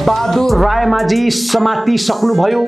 बहादुर रायमाझी समाति सक्नुभयो।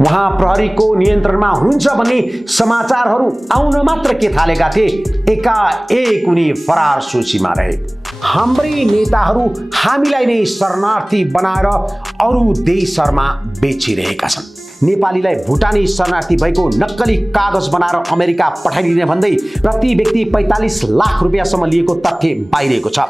उहाँ प्रहरीको नियन्त्रणमा हुनुहुन्छ भन्ने समाचारहरू आउन मात्र के थालेका थिए। एकाएक उनी फरार सूचीमा रहे। हाम्रै नेताहरू हामीलाई नै शरणार्थी बनाएर अरू देशहरूमा बेचिरहेका छन्। नेपालीलाई भुटानी शरणार्थी भएको नक्कली कागज बनाएर अमेरिका पठाइदिने भन्दै प्रति व्यक्ति पैँतालिस लाख रुपियाँसम्म लिएको तथ्य बाहिरिएको छ।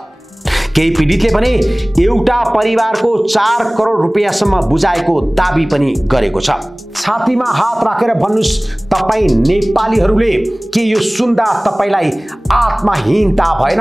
केही पीडितले भने एउटा परिवारको चार करोड रुपियाँसम्म बुझाएको दावी पनि गरेको छ। छातीमा हात राखेर भन्नुहोस् तपाईँ नेपालीहरूले के यो सुन्दा तपाईँलाई आत्महीनता भएन?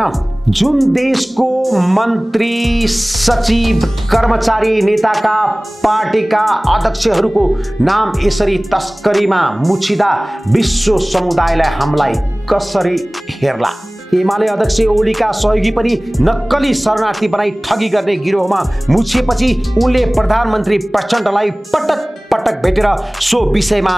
जुन देशको मन्त्री सचिव कर्मचारी नेताका पार्टीका अध्यक्षहरूको नाम यसरी तस्करीमा मुछिँदा विश्व समुदायलाई हामीलाई कसरी हेर्ला? एमाले अध्यक्ष ओलीका सहयोगी पनि नक्कली शरणार्थी बनाई ठगी गर्ने गिरोहमा मुछिएपछि उनले प्रधानमन्त्री प्रचण्डलाई पटक पटक भेटेर सो विषयमा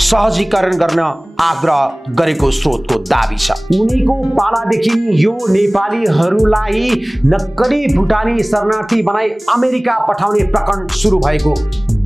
सहजीकरण गर्न आग्रह गरेको स्रोतको दावी छ। उनीको पालादेखि यो नेपालीहरूलाई नक्कली भुटानी शरणार्थी बनाई अमेरिका पठाउने प्रकरण सुरु भएको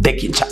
देखिन्छ।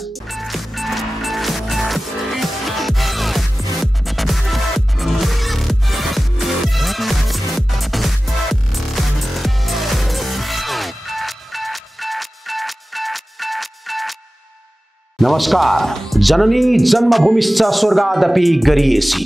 नमस्कार। जननी जन्मभूमिश्च स्वर्गादपि गरिएसी।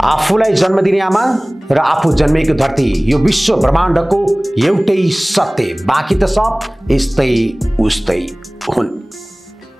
आफूलाई जन्म दिने आमा र आफू जन्मेको धरती यो विश्व ब्रह्माण्डको एउटै सत्य। बाँकी त सब यस्तै उस्तै हुन्।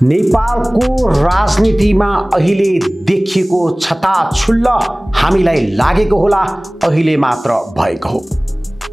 नेपालको राजनीतिमा अहिले देखिएको छताछुल्ल हामीलाई लागेको होला अहिले मात्र भएको हो।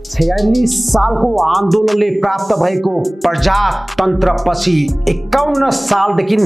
छयालिस सालको आन्दोलनले प्राप्त भएको प्रजातन्त्रपछि एकाउन्न सालदेखि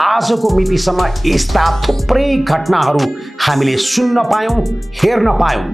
आजको मितिसम्म यस्ता थुप्रै घटनाहरू हामीले सुन्न पायौँ हेर्न पायौँ।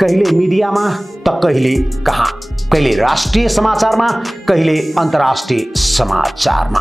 कहिले मिडियामा त कहिले कहाँ कहिले राष्ट्रिय समाचारमा कहिले अन्तर्राष्ट्रिय समाचारमा।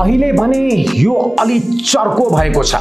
अहिले भने यो अलि चर्को भएको छ।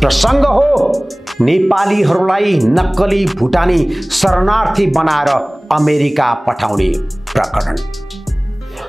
प्रसङ्ग हो। नेपालीहरूलाई नक्कली भुटानी शरणार्थी बनाएर अमेरिका पठाउने प्रकरण।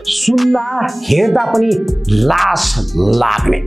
सुन्दा हेर्दा पनि लास लाग्ने।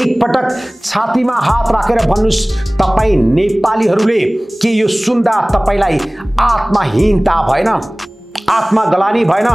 एकपटक छातीमा हात राखेर भन्नुहोस् तपाईँ नेपालीहरूले के यो सुन्दा तपाईँलाई आत्महीनता भएन? आत्मगलानी भएन?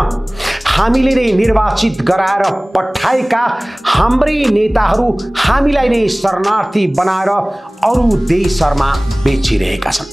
हामीले नै निर्वाचित गराएर पठाएका हाम्रै नेताहरू हामीलाई नै शरणार्थी बनाएर अरू देशहरूमा बेचिरहेका छन्।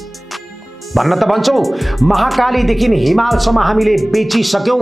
भन्न त भन्छौँ महाकालीदेखि हिमालसम्म हामीले बेचिसक्यौँ।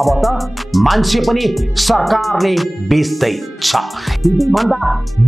अब त मान्छे पनि सरकारले बेच्दैछ भन्दा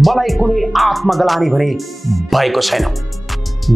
मलाई कुनै आत्मगलानी भने भएको छैन।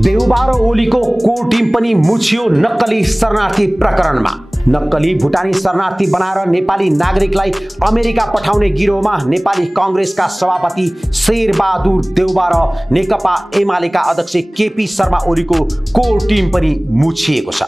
देउबा र ओलीको कोर टिम पनि मुछियो नक्कली शरणार्थी प्रकरणमा। नक्कली भुटानी शरणार्थी बनाएर नेपाली नागरिकलाई अमेरिका पठाउने गिरोहमा नेपाली कङ्ग्रेसका सभापति शेरबहादुर देउबा र नेकपा एमालेका अध्यक्ष केपी शर्मा ओलीको कोर टिम पनि मुछिएको छ।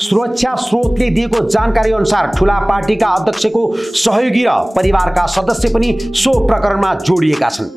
सुरक्षा स्रोतले दिएको जानकारी अनुसार ठुला पार्टीका अध्यक्षको सहयोगी र परिवारका सदस्य पनि सो प्रकरणमा जोडिएका छन्।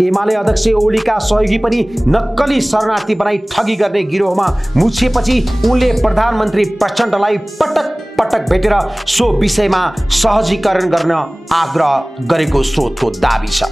एमाले अध्यक्ष ओलीका सहयोगी पनि नक्कली शरणार्थी बनाई ठगी गर्ने गिरोहमा मुछिएपछि उनले प्रधानमन्त्री प्रचण्डलाई पटक पटक भेटेर सो विषयमा सहजीकरण गर्न आग्रह गरेको स्रोतको दावी छ।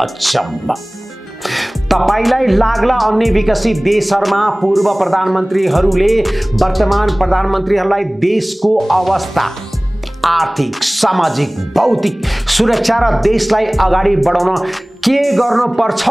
अचम्म। तपाईँलाई लाग्ला अन्य विकसित देशहरूमा पूर्व प्रधानमन्त्रीहरूले वर्तमान प्रधानमन्त्रीहरूलाई देशको अवस्था आर्थिक सामाजिक भौतिक सुरक्षा र देशलाई अगाडि बढाउन के गर्नुपर्छ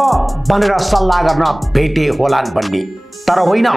भनेर सल्लाह गर्न भेटे होलान् भन्ने। तर होइन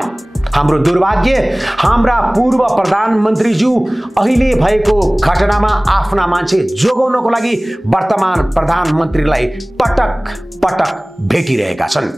हाम्रो दुर्भाग्य हाम्रा पूर्व प्रधानमन्त्रीज्यू अहिले भएको घटनामा आफ्ना मान्छे जोगाउनको लागि वर्तमान प्रधानमन्त्रीलाई पटक पटक भेटिरहेका छन्।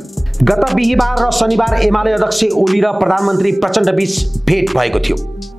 गत बिहिबार र शनिबार एमाले अध्यक्ष ओली र प्रधानमन्त्री प्रचण्ड बीच भेट भएको थियो।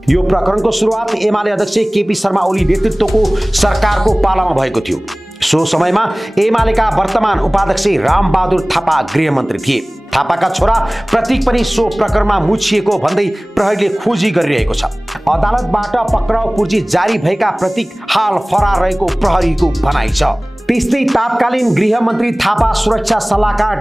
यो प्रकरणको सुरुवात एमाले अध्यक्ष केपी शर्मा ओली नेतृत्वको सरकारको पालामा भएको थियो। सो समयमा एमालेका वर्तमान उपाध्यक्ष रामबहादुर थापा गृहमन्त्री थिए। थापाका छोरा प्रतीक पनि सो प्रकरणमा मुछिएको भन्दै प्रहरीले खोजी गरिरहेको छ। अदालतबाट पक्राउ पूर्जी जारी भएका प्रतीक हाल फरार रहेको प्रहरीको भनाइ छ। त्यस्तै तात्कालीन गृहमन्त्री थापा सुरक्षा सल्लाहकार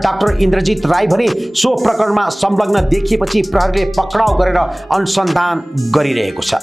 डाक्टर इन्द्रजित राई भने सो प्रकरणमा संलग्न देखिएपछि प्रहरीले पक्राउ गरेर अनुसन्धान गरिरहेको छ।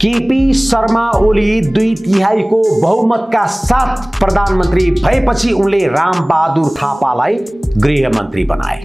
केपी शर्मा ओली दुई तिहाईको बहुमतका साथ प्रधानमन्त्री भएपछि उनले रामबहादुर थापालाई गृहमन्त्री बनाए।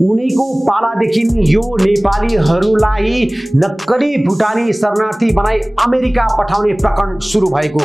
उनीको पालादेखि यो नेपालीहरूलाई नक्कली भुटानी शरणार्थी बनाई अमेरिका पठाउने प्रकरण सुरु भएको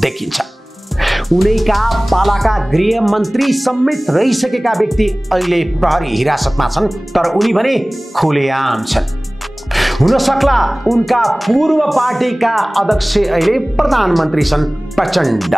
देखिन्छ। उनैका पालाका गृहमन्त्री समेत रहिसकेका व्यक्ति अहिले प्रहरी हिरासतमा छन् तर उनी भने खुलेआम छन्। हुन सक्ला उनका पूर्व पार्टीका अध्यक्ष अहिले प्रधानमन्त्री छन् प्रचण्ड।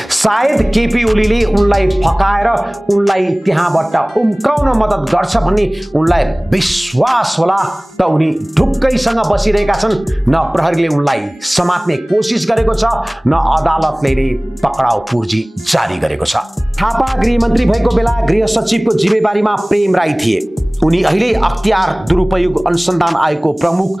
सायद केपी ओलीले उनलाई फकाएर उनलाई त्यहाँबाट उम्काउन मद्दत गर्छ भन्ने उनलाई विश्वास होला त उनी ढुक्कैसँग बसिरहेका छन्। न प्रहरीले उनलाई समात्ने कोसिस गरेको छ न अदालतले नै पक्राउ पूर्जी जारी गरेको छ। थापा गृहमन्त्री भएको बेला गृह सचिवको जिम्मेवारीमा प्रेम राई थिए। उनी अहिले अख्तियार दुरुपयोग अनुसन्धान आयोगको प्रमुख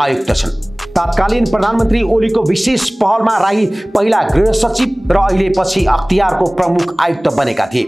आयुक्त छन्। तत्कालीन प्रधानमन्त्री ओलीको विशेष पहलमा राई पहिला गृह सचिव र अहिले पछि अख्तियारको प्रमुख आयुक्त बनेका थिए।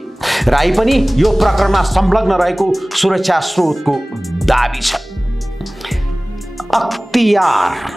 राई पनि यो प्रकरणमा संलग्न रहेको सुरक्षा स्रोतको दावी छ। अख्तियार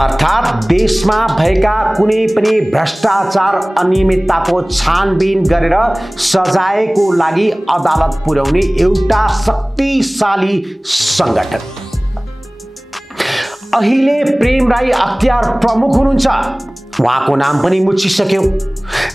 अर्थात् देशमा भएका कुनै पनि भ्रष्टाचार अनियमितताको छानबिन गरेर सजायको लागि अदालत पुर्याउने एउटा शक्तिशाली सङ्गठन। अहिले प्रेम राई अख्तियार प्रमुख हुनुहुन्छ। उहाँको नाम पनि मुछिसक्यो।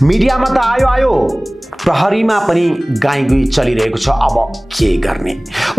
मिडियामा त आयो आयो। प्रहरीमा पनि गाई चलिरहेको छ। अब के गर्ने?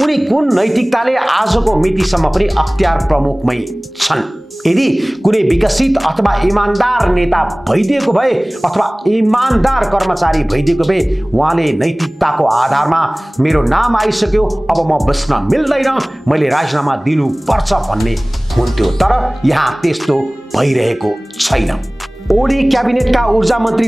उनी कुन नैतिकताले आजको मितिसम्म पनि अख्तियार प्रमुखमै छन्? यदि कुनै विकसित अथवा इमान्दार नेता भइदिएको भए अथवा इमान्दार कर्मचारी भइदिएको भए उहाँले नैतिकताको आधारमा मेरो नाम आइसक्यो अब म बस्न मिल्दैन मैले राजीनामा दिनुपर्छ भन्ने हुन्थ्यो। तर यहाँ त्यस्तो भइरहेको छैन। ओली क्याबिनेटका ऊर्जा मन्त्री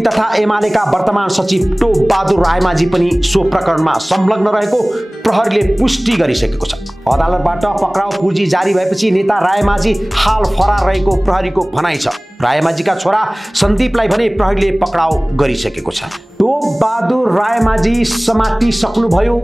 तथा एमालेका वर्तमान सचिव टोप बहादुर रायमाझी पनि सो प्रकरणमा संलग्न रहेको प्रहरीले पुष्टि गरिसकेको छ। अदालतबाट पक्राउ पुर्जी जारी भएपछि नेता रायमाझी हाल फरार रहेको प्रहरीको भनाइ छ। रायमाझीका छोरा सन्दीपलाई भने प्रहरीले पक्राउ गरिसकेको छ। टोप बहादुर रायमाझी समातिसक्नुभयो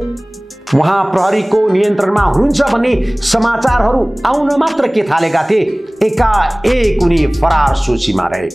उहाँ प्रहरीको नियन्त्रणमा हुनुहुन्छ भन्ने समाचारहरू आउन मात्र के थालेका थिए? एकाएक उनी फरार सूचीमा रहे।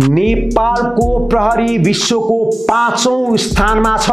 नेपालको प्रहरी विश्वको पाँचौँ स्थानमा छ।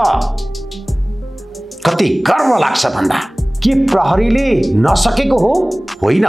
कति गर्व लाग्छ भन्दा के प्रहरीले नसकेको हो? होइन।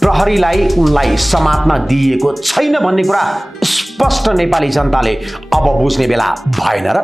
प्रहरीलाई उनलाई समात्न दिइएको छैन भन्ने कुरा स्पष्ट नेपाली जनताले अब बुझ्ने बेला भएन र।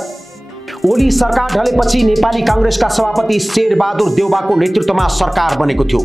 ओली सरकार ढलेपछि नेपाली काङ्ग्रेसका सभापति शेरबहादुर देउबाको नेतृत्वमा सरकार बनेको थियो।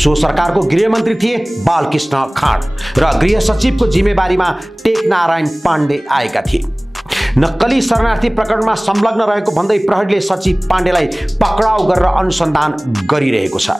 सो सरकारको गृहमन्त्री थिए बालकृष्ण खाँड र गृह सचिवको जिम्मेवारीमा टेक नारायण पाण्डे आएका थिए। नक्कली शरणार्थी प्रकरणमा संलग्न रहेको भन्दै प्रहरीले सचिव पाण्डेलाई पक्राउ गरेर अनुसन्धान गरिरहेको छ।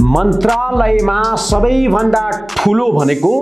मन्त्रालयमा सबैभन्दा ठुलो भनेको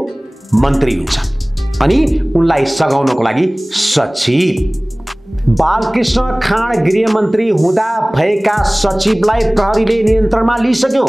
मन्त्री हुन्छ अनि उनलाई सघाउनको लागि सचिव। बालकृष्ण खाँड गृहमन्त्री हुँदा भएका सचिवलाई प्रहरीले नियन्त्रणमा लिइसक्यो।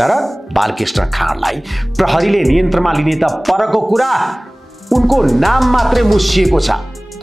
तर बालकृष्ण खाँडलाई प्रहरीले नियन्त्रणमा लिने त परको कुरा। उनको नाम मात्रै मुसिएको छ।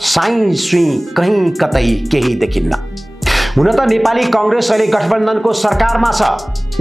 साई सुई कहीँ कतै केही देखिन्न। हुन त नेपाली कङ्ग्रेस अहिले गठबन्धनको सरकारमा छ।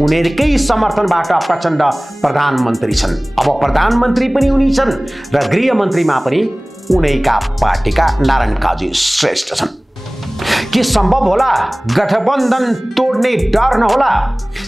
उनीहरूकै समर्थनबाट प्रचण्ड प्रधानमन्त्री छन्। अब प्रधानमन्त्री पनि उनी छन् र गृहमन्त्रीमा पनि उनैका पार्टीका नारायण काजी श्रेष्ठ छन्। के सम्भव होला गठबन्धन तोड्ने डर नहोला।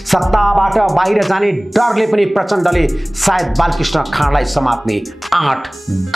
सत्ताबाट बाहिर जाने डरले पनि प्रचण्डले सायद बालकृष्ण खाँडलाई समात्ने आँट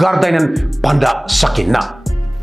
गर्दैनन् भन्न सकिन्न।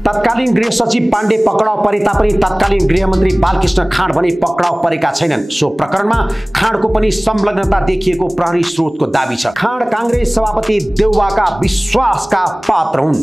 तत्कालीन गृह सचिव पाण्डे पक्राउ परे तापनि तत्कालीन गृहमन्त्री बालकृष्ण खाँड भने पक्राउ परेका छैनन्। सो प्रकरणमा खाँडको पनि संलग्नता देखिएको प्रहरी स्रोतको दावी छ। खाँड काङ्ग्रेस सभापति देउवाका विश्वासका पात्र हुन्।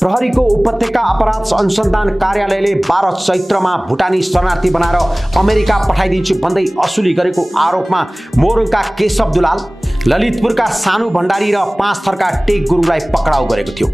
प्रहरीको उपत्यका अपराध अनुसन्धान कार्यालयले बाह्र चैत्रमा भुटानी शरणार्थी बनाएर अमेरिका पठाइदिन्छु भन्दै असुली गरेको आरोपमा मोरङका केशव दुलाल ललितपुरका सानु भण्डारी र पाँच थरका टेक गुरुङलाई पक्राउ गरेको थियो।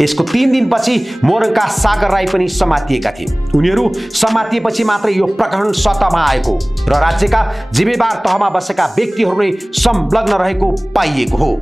यसको तिन दिनपछि मोरङका सागर राई पनि समातिएका थिए। उनीहरू समातिएपछि मात्र यो प्रकरण सतहमा आएको र राज्यका जिम्मेवार तहमा बसेका व्यक्तिहरू नै संलग्न रहेको पाइएको हो।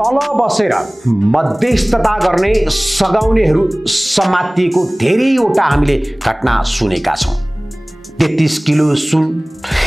तल बसेर मध्यस्थता गर्ने सघाउनेहरू समातिएको धेरैवटा हामीले घटना सुनेका छौँ। तेत्तिस किलो सुन।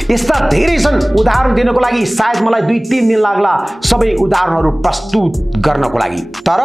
यस्ता धेरै छन् उदाहरण दिनको लागि सायद मलाई दुई तिन दिन लाग्ला सबै उदाहरणहरू प्रस्तुत गर्नको लागि। तर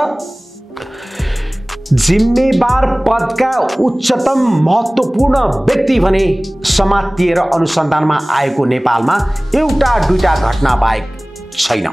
जिम्मेवार पदका उच्चतम महत्त्वपूर्ण व्यक्ति भने समातिएर अनुसन्धानमा आएको नेपालमा एउटा दुईटा घटना बाहेक छैन।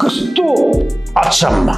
कस्तो अचम्म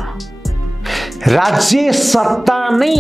राज्य सत्ता नै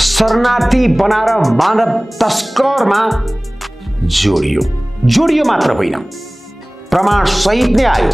शरणार्थी बनाएर मानव तस्करमा जोडियो जोडियो मात्र होइन प्रमाण सहित नै आयो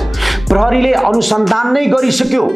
प्रहरीले अनुसन्धान नै गरिसक्यो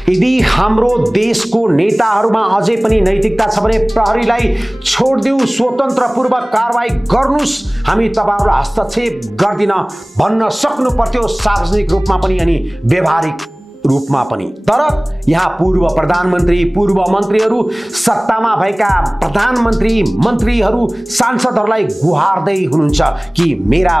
यदि हाम्रो देशको नेताहरूमा अझै पनि नैतिकता छ भने प्रहरीलाई छोडिदिउ स्वतन्त्रपूर्वक कारवाही गर्नुहोस् हामी तपाईँहरूलाई हस्तक्षेप गर्दिन भन्न सक्नु पर्थ्यो सार्वजनिक रूपमा पनि अनि व्यवहारिक रूपमा पनि। तर यहाँ पूर्व प्रधानमन्त्री पूर्व मन्त्रीहरू सत्तामा भएका प्रधानमन्त्री मन्त्रीहरू सांसदहरूलाई गुहार्दै हुनुहुन्छ कि मेरा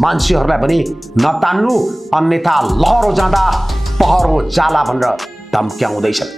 मान्छेहरूलाई पनि नतान्नु अन्यथा लहरो जाँदा पहरो जाला भनेर धम्क्याउँदैछन्।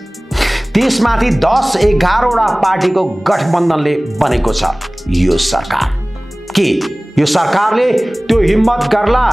त्यसमाथि दस एघारवटा पार्टीको गठबन्धनले बनेको छ यो सरकार। के? यो सरकारले त्यो हिम्मत गर्ला?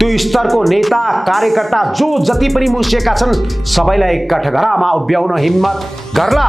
त्यो स्तरको नेता कार्यकर्ता जो जति पनि मुसिएका छन् सबैलाई कठघरामा उभ्याउन हिम्मत गर्ला?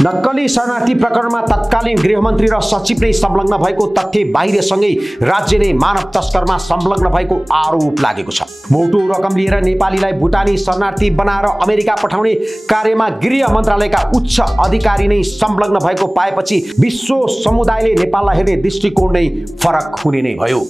नक्कली शरणार्थी प्रकरणमा तत्कालीन गृहमन्त्री र सचिव नै संलग्न भएको तथ्य बाहिरसँगै राज्य नै मानव तस्करमा संलग्न भएको आरोप लागेको छ। मोटो रकम लिएर नेपालीलाई भुटानी शरणार्थी बनाएर अमेरिका पठाउने कार्यमा गृह मन्त्रालयका उच्च अधिकारी नै संलग्न भएको पाएपछि विश्व समुदायले नेपाललाई हेर्ने दृष्टिकोण नै फरक हुने नै भयो।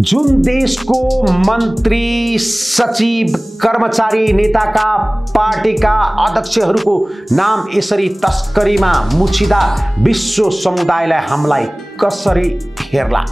जुन देशको मन्त्री सचिव कर्मचारी नेताका पार्टीका अध्यक्षहरूको नाम यसरी तस्करीमा मुछिँदा विश्व समुदायलाई हामीलाई कसरी हेर्ला?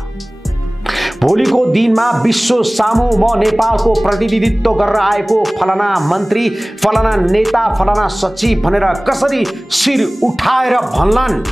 भोलिको दिनमा विश्व सामु म नेपालको प्रतिनिधित्व गरेर आएको फलाना मन्त्री फलाना नेता फलाना सचिव भनेर कसरी शिर उठाएर भन्लान्?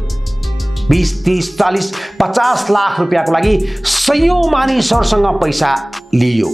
बिस तिस चालिस पचास लाख रुपियाँको लागि सयौँ मानिसहरूसँग पैसा लियो।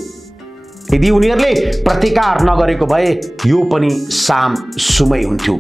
यदि उनीहरूले प्रतिकार नगरेको भए यो पनि साम सुमै हुन्थ्यो।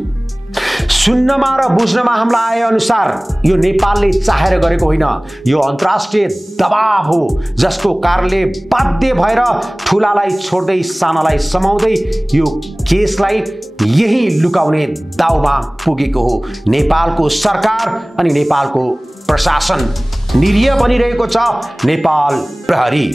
सुन्नमा र बुझ्नमा हामीलाई आए अनुसार यो नेपालले चाहेर गरेको होइन। यो अन्तर्राष्ट्रिय दबाव हो जसको कारणले बाध्य भएर ठुलालाई छोड्दै सानालाई समाउँदै यो केसलाई यही लुकाउने दाउमा पुगेको हो। नेपालको सरकार अनि नेपालको प्रशासन निरीह बनिरहेको छ। नेपाल प्रहरी।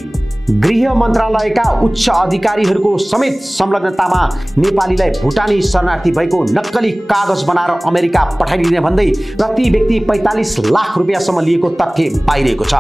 गृह मन्त्रालयका उच्च अधिकारीहरूको समेत संलग्नतामा नेपालीलाई भुटानी शरणार्थी भएको नक्कली कागज बनाएर अमेरिका पठाइदिने भन्दै प्रति व्यक्ति पैँतालिस लाख रुपियाँसम्म लिएको तथ्य पाइरहेको छ।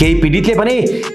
केही पीडितले भने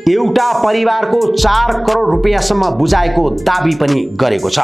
एउटा परिवारको चार करोड रुपियाँसम्म बुझाएको दावी पनि गरेको छ।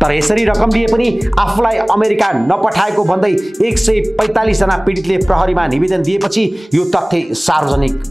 तर यसरी रकम लिए पनि आफूलाई अमेरिका नपठाएको भन्दै एक सय पैँतालिसजना पीडितले प्रहरीमा निवेदन दिएपछि यो तथ्य सार्वजनिक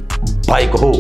भएको हो।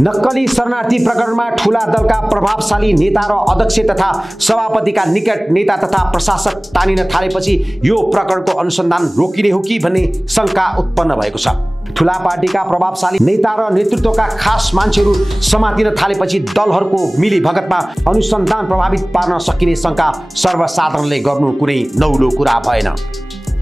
नक्कली शरणार्थी प्रकरणमा ठुला दलका प्रभावशाली नेता र अध्यक्ष तथा सभापतिका निकट नेता तथा प्रशासक तानिन थालेपछि यो प्रकरणको अनुसन्धान रोकिने हो कि भन्ने शङ्का उत्पन्न भएको छ। ठुला पार्टीका प्रभावशाली नेता र नेतृत्वका खास मान्छेहरू समातिन थालेपछि दलहरूको मिली भगतमा अनुसन्धान प्रभावित पार्न सकिने शङ्का सर्वसाधारणले गर्नु कुनै नौलो कुरा भएन।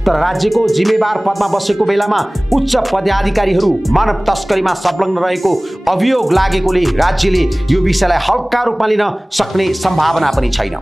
तर राज्यको जिम्मेवार पदमा बसेको बेलामा उच्च पदाधिकारीहरू मानव तस्करीमा संलग्न रहेको अभियोग लागेकोले राज्यले यो विषयलाई हल्का रूपमा लिन सक्ने सम्भावना पनि छैन।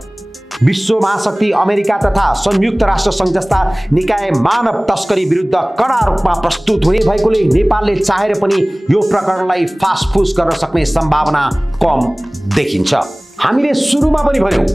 विश्व महाशक्ति अमेरिका तथा संयुक्त राष्ट्र सङ्घ जस्ता निकाय मानव तस्करी विरुद्ध कडा रूपमा प्रस्तुत हुने भएकोले नेपालले चाहेर पनि यो प्रकरणलाई फासफुस गर्न सक्ने सम्भावना कम देखिन्छ। हामीले सुरुमा पनि भन्यौँ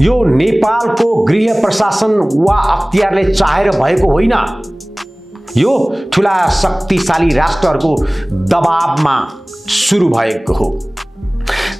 यो नेपालको गृह प्रशासन वा अख्तियारले चाहेर भएको होइन। यो ठुला शक्तिशाली राष्ट्रहरूको दबावमा सुरु भएको हो।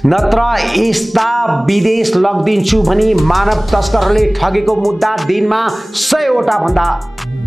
नत्र यस्ता विदेश लगिदिन्छु भनी मानव तस्करहरूले ठगेको मुद्दा दिनमा सयवटा भन्दा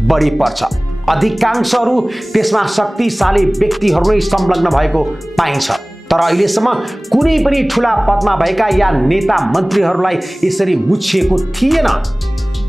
बढी पर्छ। अधिकांशहरू त्यसमा शक्तिशाली व्यक्तिहरू नै संलग्न भएको पाइन्छ। तर अहिलेसम्म कुनै पनि ठुला पदमा भएका या नेता मन्त्रीहरूलाई यसरी मुछिएको थिएन।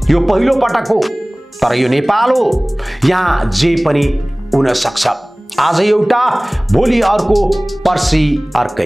यो पहिलो पटक हो तर यो नेपाल हो। यहाँ जे पनि हुन सक्छ आज एउटा भोलि अर्को पर्सि अर्कै।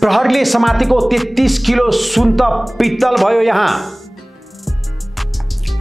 प्रहरीले समातेको तेत्तिस किलो सुन त पित्तल भयो यहाँ।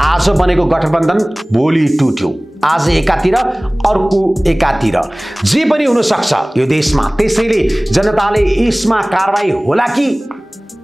आज बनेको गठबन्धन भोलि टुट्यो। आज एकातिर अर्को एकातिर। जे पनि हुनसक्छ यो देशमा त्यसैले जनताले यसमा कारवाही होला कि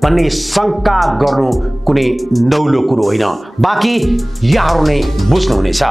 भन्ने शङ्का गर्नु कुनै नौलो कुरो होइन। बाँकी यहाँहरू नै बुझ्नुहुनेछ।